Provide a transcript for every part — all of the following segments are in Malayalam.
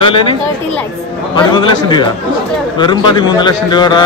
പതിമൂന്ന് ലക്ഷം രൂപ വെറും പതിമൂന്ന് ലക്ഷം രൂപയുടെ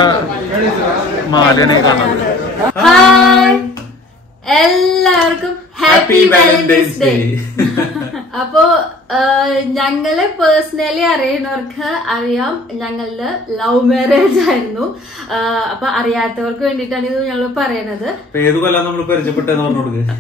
മാലയാണ് ഈ കാണുന്നത്. ഹായ് എല്ലാവർക്കും ഹാപ്പി വാലന്റൈൻസ് ഡേ അപ്പോ ഞങ്ങളെ പേഴ്സണലി അറിയുന്നവർക്ക് അറിയാം ഞങ്ങളുടെ ലവ് മാരേജ് ആയിരുന്നു. അപ്പൊ അറിയാത്തവർക്ക് വേണ്ടിട്ടാണ് ഇത് ഞങ്ങൾ പറയുന്നത് ഇപ്പൊ ഏത് കൊല്ലം നമ്മൾ പരിചയപ്പെട്ടെന്ന് പറഞ്ഞു കൊടുക്കുക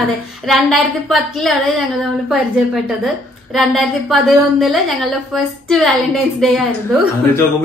അതെ രണ്ടായിരത്തി പത്തിലാണ് ഞങ്ങൾ നമ്മൾ പരിചയപ്പെട്ടത്. രണ്ടായിരത്തി പതിനൊന്നിൽ ഞങ്ങളുടെ ഫസ്റ്റ് വാലന്റൈൻസ് ഡേ ആയിരുന്നു.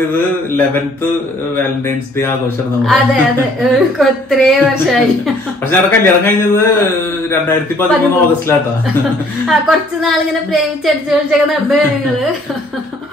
ഇത് ലെവൻത്ത് വാലന്റൈൻസ് ഡേ ആഘോഷം അതെ അതെ. ഒത്തിരി വർഷമായി. പക്ഷെ ഞങ്ങളുടെ കല്യാണം കഴിഞ്ഞത് രണ്ടായിരത്തി പതിമൂന്ന്. ഓഗസ്റ്റിലാട്ടാ. ആ, കുറച്ച് നാളിങ്ങനെ പ്രേമിച്ചടിച്ചു കളിച്ചൊക്കെ നടന്നു ഞങ്ങൾ.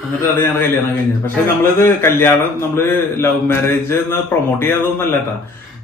എന്നിട്ടാണ് ഞങ്ങളുടെ കല്യാണം കഴിഞ്ഞത്. പക്ഷെ നമ്മളിത് കല്യാണം നമ്മൾ ലവ് മാരേജ് പ്രൊമോട്ട് ചെയ്യാതൊന്നല്ല കേട്ടാ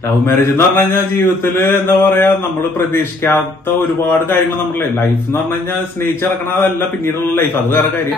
ലവ് മാരേജ് എന്ന് പറഞ്ഞു കഴിഞ്ഞാൽ ജീവിതത്തിൽ എന്താ പറയാ നമ്മൾ പ്രതീക്ഷിക്കാത്ത ഒരുപാട് കാര്യങ്ങൾ നമ്മുടെ ലൈഫ് എന്ന് പറഞ്ഞു കഴിഞ്ഞാൽ സ്നേഹിച്ചിറക്കണതല്ല പിന്നീടുള്ള ലൈഫ് അത് വേറെ കാര്യം.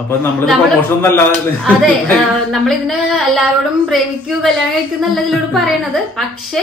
അപ്പൊ നമ്മളിത് പ്രൊമോഷൻ അതെ നമ്മളിതിന് എല്ലാവരോടും പ്രേമിക്കൂ കല്യാണം കഴിക്കുന്നല്ല ഇതിലൂടെ പറയണത്. പക്ഷെ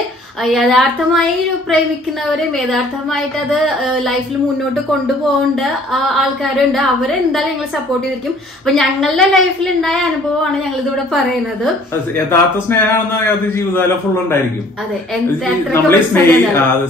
യഥാർത്ഥമായി പ്രേമിക്കുന്നവരും യഥാർത്ഥമായിട്ട് അത് ലൈഫിൽ മുന്നോട്ട് കൊണ്ടുപോകേണ്ട ആൾക്കാരുണ്ട്. അവരെ എന്തായാലും ഞങ്ങൾ സപ്പോർട്ട് ചെയ്തിരിക്കും. അപ്പൊ ഞങ്ങളുടെ ലൈഫിൽ ഉണ്ടായ അനുഭവമാണ് ഞങ്ങൾ ഇതിവിടെ പറയുന്നത് യഥാർത്ഥ സ്നേഹമാണെന്ന് അത് ജീവിതകാലം ഫുൾ ഉണ്ടായിരിക്കും. അതെ നമ്മൾ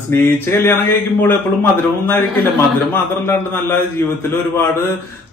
സ്നേഹിച്ച് കല്യാണം കഴിക്കുമ്പോൾ എപ്പോഴും മധുരം ഒന്നും ആയിരിക്കില്ല. മധുരം മാത്രമല്ലാണ്ട് നല്ല ജീവിതത്തിൽ ഒരുപാട്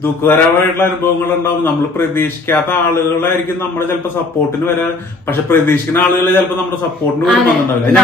ദുഃഖകരമായിട്ടുള്ള അനുഭവങ്ങൾ ഉണ്ടാവും നമ്മൾ പ്രതീക്ഷിക്കാത്ത ആളുകളായിരിക്കും നമ്മളെ ചിലപ്പോൾ സപ്പോർട്ടിന് വരെ പക്ഷെ പ്രതീക്ഷിക്കുന്ന ആളുകൾ ചിലപ്പോൾ നമ്മുടെ സപ്പോർട്ടിന് വന്നിട്ടുണ്ടാവില്ല.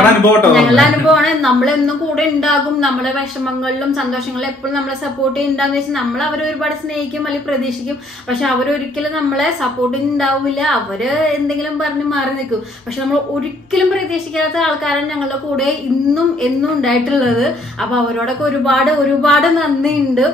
ഞങ്ങളുടെ അനുഭവമാണ്. നമ്മളെന്നും കൂടെ ഉണ്ടാകും. നമ്മളെ വിഷമങ്ങളിലും സന്തോഷങ്ങളിലും എപ്പോഴും നമ്മളെ സപ്പോർട്ട് ചെയ്യുന്നുണ്ടെന്ന് വെച്ചാൽ നമ്മൾ അവരെ ഒരുപാട് സ്നേഹിക്കും അല്ലെങ്കിൽ പ്രതീക്ഷിക്കും. പക്ഷെ അവരൊരിക്കലും നമ്മളെ സപ്പോർട്ട് ഉണ്ടാവില്ല അവർ എന്തെങ്കിലും പറഞ്ഞ് മാറി നിൽക്കും. പക്ഷെ നമ്മൾ ഒരിക്കലും പ്രതീക്ഷിക്കാത്ത ആൾക്കാരാണ് ഞങ്ങളുടെ കൂടെ ഇന്നും എന്നും ഉണ്ടായിട്ടുള്ളത്. അപ്പൊ അവരോടൊക്കെ ഒരുപാട് ഒരുപാട് നന്ദിയുണ്ട്.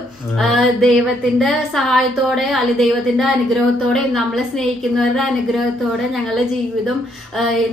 ദൈവത്തിന്റെ സഹായത്തോടെ അല്ലെങ്കിൽ ദൈവത്തിന്റെ അനുഗ്രഹത്തോടെ നമ്മളെ സ്നേഹിക്കുന്നവരുടെ അനുഗ്രഹത്തോടെ ഞങ്ങളുടെ ജീവിതം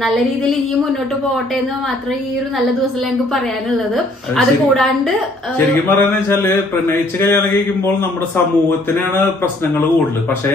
നല്ല രീതിയിൽ ഇനിയും മുന്നോട്ട് പോകട്ടെ എന്ന് മാത്രമേ ഈ ഒരു നല്ല ദിവസം ഞങ്ങൾക്ക് പറയാനുള്ളത്. അത് കൂടാണ്ട് ശരിക്കും പറയുന്നത് വെച്ചാൽ പ്രണയിച്ച് കല്യാണം കഴിക്കുമ്പോൾ നമ്മുടെ സമൂഹത്തിനാണ് പ്രശ്നങ്ങൾ കൂടുതൽ പക്ഷെ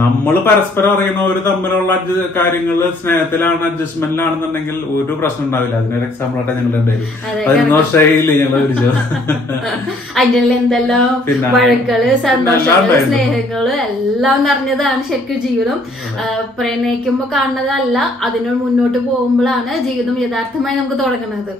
നമ്മൾ പരസ്പരം അറിയുന്നവർ തമ്മിലുള്ള കാര്യങ്ങൾ സ്നേഹത്തിലാണ് അഡ്ജസ്റ്റ്മെന്റിലാണെന്നുണ്ടെങ്കിൽ ഒരു പ്രശ്നം ഉണ്ടാവില്ല. അതിനൊരു എക്സാമ്പിൾ ആയിട്ട് ഞങ്ങൾ ഉണ്ടായിരുന്നു പതിനൊന്ന് വർഷമായില്ലേ ഞങ്ങൾ വിളിച്ചു അതിനുള്ള എന്തെല്ലാം വഴക്കൾ സന്തോഷങ്ങൾ സ്നേഹങ്ങൾ എല്ലാം നിറഞ്ഞതാണ് ശരിക്കും ജീവിതം. പ്രണയിക്കുമ്പോ കാണുന്നതല്ല അതിന് മുന്നോട്ട് പോകുമ്പോഴാണ് ജീവിതം യഥാർത്ഥമായി നമുക്ക് തുടങ്ങുന്നത്.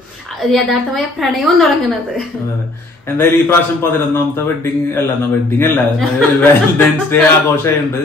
യഥാർത്ഥമായ പ്രണയവും തുടങ്ങുന്നത്. എന്തായാലും ഈ പ്രാവശ്യം പതിനൊന്നാമത്തെ വെഡിങ് അല്ല വെഡിങ് അല്ല വാലന്റൈൻസ് ഡേ ആഘോഷമുണ്ട്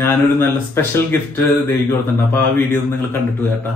ഞാനൊരു നല്ല സ്പെഷ്യൽ ഗിഫ്റ്റ് ദേവിക്ക് കൊടുത്തിട്ടുണ്ട്. അപ്പൊ ആ വീഡിയോ നിങ്ങൾ കണ്ടിട്ട് കേട്ടാ.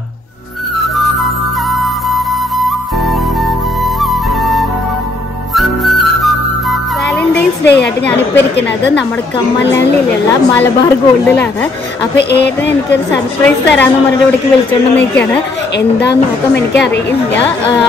വാലന്റൈൻസ് ഡേ ആയിട്ട് ഞാനിപ്പോൾ ഇരിക്കുന്നത് നമ്മുടെ കമ്മലിലുള്ള മലബാർ ഗോൾഡിലാണ് അപ്പോൾ ഏട്ടൻ എനിക്കൊരു സർപ്രൈസ് തരാമെന്ന് പറഞ്ഞിട്ട് ഇവിടേക്ക് വിളിച്ചുകൊണ്ട് നിൽക്കുകയാണ് എന്താന്ന് നോക്കാം എനിക്ക് അറിയില്ല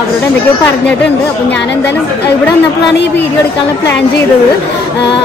അവരോട് എന്തൊക്കെയോ പറഞ്ഞിട്ടുണ്ട്. അപ്പോൾ ഞാൻ എന്തായാലും ഇവിടെ വന്നപ്പോഴാണ് ഈ വീഡിയോ എടുക്കാനുള്ള പ്ലാൻ ചെയ്തത്.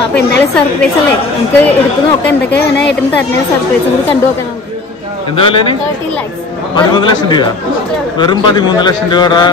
അപ്പോൾ എന്തായാലും സർപ്രൈസ് അല്ലേ? നമുക്ക് എടുത്ത് നോക്കാം എന്തൊക്കെയാണ് ഏട്ടൻ തരുന്ന സർപ്രൈസ് കൂടി കണ്ടു നോക്കാം നമുക്ക്. എന്താ വില പതിമൂന്ന് ലക്ഷം രൂപ. വെറും പതിമൂന്ന് ലക്ഷം രൂപയുടെ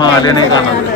മാലയാണ് കാണുന്നത്.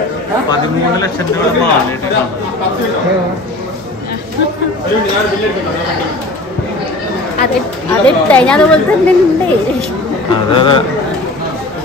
പതിമൂന്ന് ലക്ഷം രൂപ അത്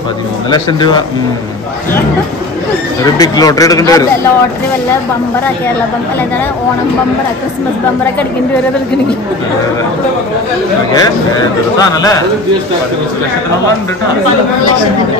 പതിമൂന്ന് ലക്ഷം രൂപ ഒരു ബിഗ് ലോട്ടറി എടുക്കേണ്ടി വരും. ലോട്ടറി വല്ല ബമ്പറാ കേരള ബമ്പർ എന്താണ് ഓണം ബമ്പറാ ക്രിസ്മസ് ബമ്പറൊക്കെ അടിക്കേണ്ടി വരും പതിമൂന്ന് ലക്ഷത്തിനുള്ള ഉണ്ട് കേട്ടോ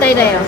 തൈരായോ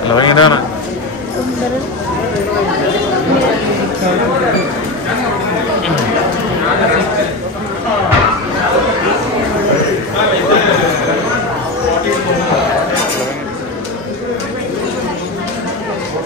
അല്ല ഭയങ്കരമാണ്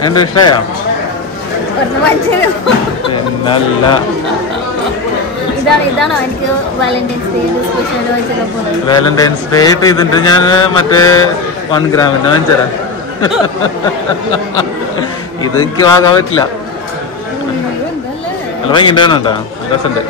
എന്താ ഇഷ്ടയോ? പിന്നല്ല. വാലന്റൈൻസ് ഡേ ആയിട്ട് ഇതിന്റെ ഞാൻ മറ്റേ വൺ ഗ്രാമിന്റെ വാങ്ങിച്ചരാ ഇത് എനിക്ക് വാങ്ങാൻ പറ്റില്ല. അല്ല ഭയങ്കര രസമുണ്ട്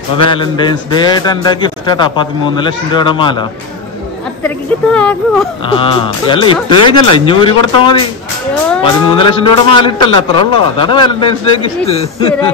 അപ്പൊ വാലന്റൈൻസ് ഡേ ആയിട്ട് എന്റെ ഗിഫ്റ്റ് ആട്ടാ. പതിമൂന്ന് ലക്ഷം രൂപയുടെ മാല. ആ അല്ല ഇട്ട് കഴിഞ്ഞല്ല ഇഞ്ഞൂരി കൊടുത്താ മതി. പതിമൂന്ന് ലക്ഷം രൂപയുടെ മാല ഇട്ടല്ല അത്ര ഉള്ളോ. അതാണ് വാലന്റൈൻസ് ഡേ ഗിഫ്റ്റ് എങ്ങനെ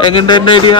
എങ്ങനെയുണ്ട് എന്റെ ഐഡിയ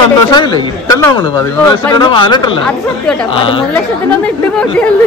സന്തോഷമായില്ലേ? ഇട്ടല്ല നമ്മൾ. പതിമൂന്ന് ലക്ഷം രൂപയുടെ മാല ഇട്ടല്ല അത് സത്യം കേട്ടോ പതിമൂന്ന് ലക്ഷത്തിനൊന്നും ഇട്ട് നോക്കിയാൽ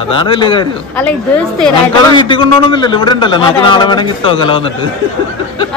അതാണ് വലിയ കാര്യം. അല്ല ഇത് നമുക്കത് വീട്ടിൽ കൊണ്ടുപോകണമെന്നില്ലല്ലോ. ഇവിടെ ഉണ്ടല്ലോ. നമുക്ക് നാളെ വേണമെങ്കിൽ തോക്കല വന്നിട്ട്.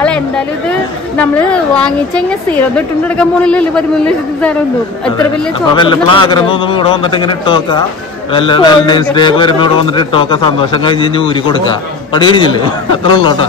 അല്ല എന്തായാലും ഇത് നമ്മൾ വാങ്ങിച്ചെങ്കിൽ സ്ഥിരം ഇട്ടുണ്ടെടുക്കാൻ പോണില്ലല്ലോ. പതിമൂന്ന് ലക്ഷത്തിന് ഒന്നും എത്ര വലിയ വല്ലപ്പോഴും ആഗ്രഹം തോന്നുമ്പോ ഇവിടെ വന്നിട്ട് ഇങ്ങനെ ഇട്ടോക്കാം. വല്ല വാലന്റൈൻസ് ഡേ വരുമ്പോ ഇവിടെ വന്നിട്ട് ഇട്ടോക്ക. സന്തോഷം കഴിഞ്ഞ് കഴിഞ്ഞ് ഊരി കൊടുക്കാം. പടി കഴിഞ്ഞില്ലേ അത്ര ഉള്ളോട്ടാ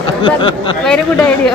വെരി ഗുഡ് ഐഡിയ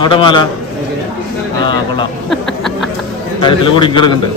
അവിടെ മാല ആ കൊള്ളാം. കഴുത്തിൽ കൂടി കിടക്കുന്നുണ്ട്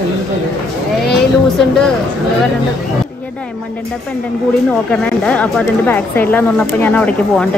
ഡയമണ്ടിന്റെ പെൻഡൻ കൂടി നോക്കണുണ്ട്. അപ്പൊ അതിന്റെ ബാക്ക് സൈഡിലാന്ന് പറഞ്ഞപ്പോ ഞാൻ അവിടേക്ക് പോകണ്ട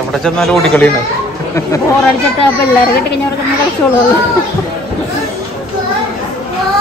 എവിടെ ചെന്നാലും ഓടിക്കളിയാണ്. ബോറടിച്ചിട്ട് പിള്ളേരെ കെട്ടിക്കഴിഞ്ഞവർക്ക് കഴിഞ്ഞാൽ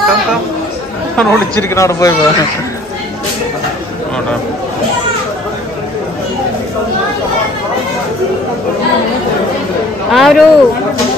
കളിച്ചോളൂ ഒളിച്ചിരിക്കണ അവിടെ അവിടെ. ആ ഒരു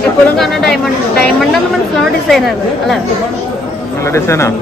എപ്പോഴും കാണുന്ന ഡയമണ്ട് ഡയമണ്ട് എന്ന് മനസ്സിലാവുന്ന ഡിസൈനാണ് അല്ലേ? നല്ല ഡിസൈനാണ്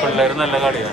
പിള്ളേര് നല്ല കളിയാ.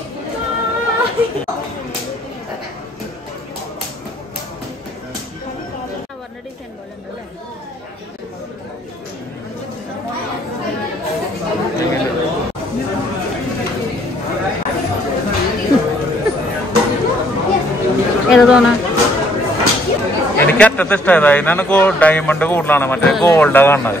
എനിക്ക് അറ്റത്ത് ഇഷ്ടമായത് അതിനാണ് ഡയമണ്ട് കൂടുതലാണ്. മറ്റേ ഗോൾഡാ കാണുന്നത്.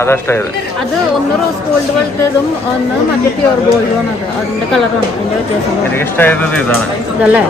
അതാ ഇഷ്ടമായത്. അത് ഒന്ന് റോസ് ഗോൾഡ് പോലത്തേതും ഒന്ന് മറ്റേ പ്യുവർ ഗോൾഡും ആണ് അത്. അതിന്റെ കളറാണ് അതിന്റെ വ്യത്യാസം എനിക്ക് ഇഷ്ടമായത് ഇതാണ്. ഇതല്ലേ?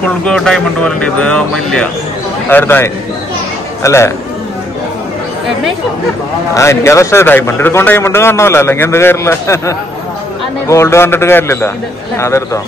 ഫുൾ ഡയമണ്ട് പോലെ ഇത്? വലിയ അതായി അല്ലേ? ആ എനിക്കത് ഇഷ്ടമായി ഡയമണ്ട് എടുക്കുമ്പോൾ ഡയമണ്ട് കാണണമല്ലോ അല്ലെങ്കിൽ എന്ത് കാര്യമില്ല. ഗോൾഡ് കണ്ടിട്ട് കാര്യമില്ല. അതെടുത്തോ.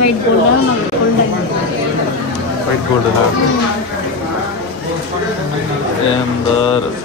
White gold gold white gold എന്താ രസം?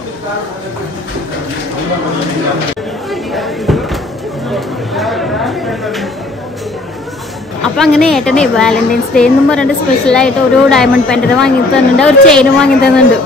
അപ്പൊ അങ്ങനെ ഏട്ടനെ വാലന്റൈൻസ് ഡേ എന്നും പറഞ്ഞിട്ട് സ്പെഷ്യൽ ആയിട്ട് ഒരു ഡയമണ്ട് പെൻഡന്റ് വാങ്ങി തന്നിട്ടുണ്ട് ഒരു ചെയിനും വാങ്ങി തന്നിട്ടുണ്ട്.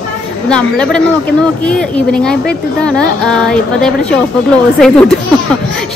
നമ്മളിവിടെ നോക്കി നോക്കി ഈവനിങ് ആയപ്പോ എത്തിയതാണ്. ആ, ഇപ്പൊ ദേ ഇവിടെ ഷോപ്പ് ക്ലോസ് ചെയ്തിട്ടു.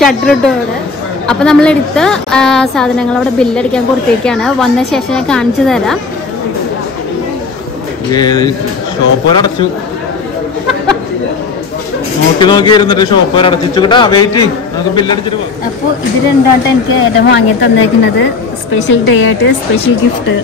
ഷട്ടർ ഇട്ടു അവിടെ അപ്പൊ നമ്മൾ എടുത്ത സാധനങ്ങൾ അവിടെ ബില്ലടിക്കാൻ കൊടുത്തേക്കാണ്. വന്ന ശേഷം ഞാൻ കാണിച്ചു തരാം. ഷോപ്പ് അടച്ചു. നോക്കി നോക്കി ഇരുന്നിട്ട് ഷോപ്പ് വെയിറ്റ് നമുക്ക് ബില്ലടിച്ചിട്ട് അപ്പോൾ ഇത് രണ്ടാമത്തെ എനിക്ക് ഏട്ടൻ വാങ്ങി തന്നേക്കുന്നത്? സ്പെഷ്യൽ ഡേ ആയിട്ട് സ്പെഷ്യൽ ഗിഫ്റ്റ്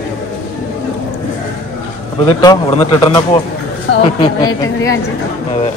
അപ്പൊ ഇതിട്ടോ ഇവിടെ നിന്ന് ഇട്ടിട്ട് തന്നെ പോവാം. അതെ.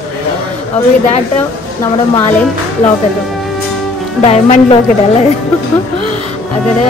അപ്പോൾ ഇതായിട്ട് നമ്മുടെ മാലയും ലോക്കറ്റും ഡയമണ്ട് ലോക്കറ്റ് അല്ലേ? അങ്ങനെ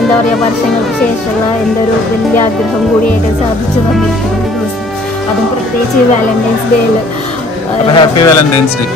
എന്താ പറയുക വർഷങ്ങൾക്ക് ശേഷമുള്ള എന്റെ ഒരു വലിയ ആഗ്രഹം കൂടിയായിട്ട് സാധിച്ചു തന്നിരിക്കുന്ന ഒരു ദിവസം. അതും പ്രത്യേകിച്ച് ഈ വാലന്റൈൻസ് ഡേയിൽ ഹാപ്പി വാലന്റൈൻസ് ഡേ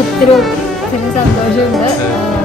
ഒത്തിരി ഒത്തിരി സന്തോഷമുണ്ട്.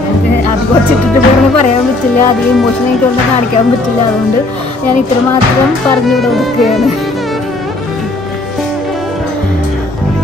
അത് അത് കുറച്ചിട്ടിട്ട് പോലും പറയാൻ പറ്റില്ല. അധികം ഇമോഷനായിട്ടൊന്നും കാണിക്കാൻ പറ്റില്ല. അതുകൊണ്ട് ഞാൻ ഇത്രമാത്രം പറഞ്ഞിവിടെ നിൽക്കുകയാണ്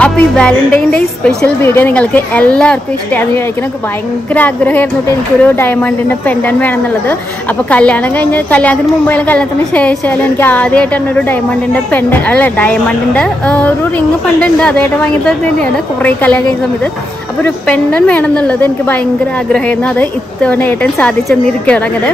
അപ്പോൾ ഈ വാലന്റൈൻ ഡേ സ്പെഷ്യൽ വീഡിയോ നിങ്ങൾക്ക് എല്ലാവർക്കും ഇഷ്ടമായിരുന്നു ചോദിക്കണം എനിക്ക് ഭയങ്കര ആഗ്രഹമായിരുന്നു കേട്ടോ. എനിക്കൊരു ഡയമണ്ടിന്റെ പെൻഡൻ വേണമെന്നുള്ളത്. അപ്പോൾ കല്യാണം കഴിഞ്ഞ് കല്യാണത്തിന് മുമ്പായാലും കല്യാണത്തിന് ശേഷമായാലും എനിക്ക് ആദ്യമായിട്ടാണ് ഒരു ഡയമണ്ടിന്റെ പെൻഡൻ അല്ല ഡയമണ്ടിന്റെ ഒരു റിങ് പണ്ടുണ്ട് അതായിട്ട് വാങ്ങിയത് തന്നെയാണ്. കുറേ കല്യാണം കഴിഞ്ഞ സമയത്ത്. അപ്പോൾ ഒരു പെൻഡൻ വേണമെന്നുള്ളത് എനിക്ക് ഭയങ്കര ആഗ്രഹമായിരുന്നു. അത് ഇത്തവണ ഏട്ടൻ സാധിച്ചെന്നിരിക്കുകയാണ് അങ്ങനെ.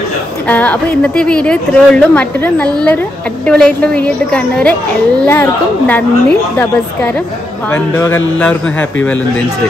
അപ്പോൾ ഇന്നത്തെ വീഡിയോ ഇത്രയേ ഉള്ളൂ. മറ്റൊരു നല്ലൊരു അടിപൊളിയായിട്ടുള്ള വീഡിയോ ഇട്ട് കാണുന്നവരെ എല്ലാവർക്കും നന്ദി നമസ്കാരം. വക എല്ലാവർക്കും ഹാപ്പി വാലന്റൈൻസ് ഡേ